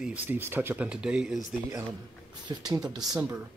Steve. Steve's touch up, and today is the um, 15th of December.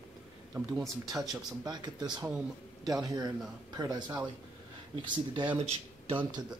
I'm doing some touch ups. I'm back at this home down here in uh, Paradise Valley, and you can see the damage done to the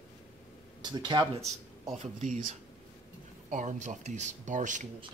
to the cabinets off of these arms, off these bar stools.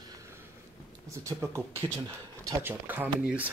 It's a typical kitchen touch up, common use.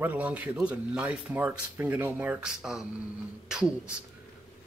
Right along here, those are knife marks, fingernail marks, um, tools.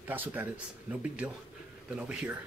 That's what that is. No big deal. Then over here,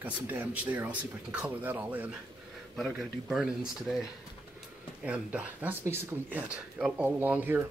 got some damage there. I'll see if I can color that all in. But I've got to do burn-ins today. And uh, that's basically it all, along here.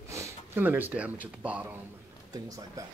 And then there's damage at the bottom, and things like that,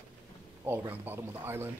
all around the bottom of the island.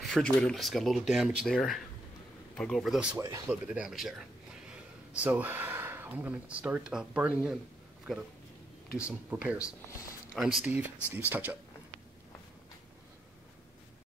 Refrigerator has got a little damage there. If I go over this way, a little bit of damage there. So I'm going to start uh, burning in. I've got to do some repairs. I'm Steve, Steve's Touch Up.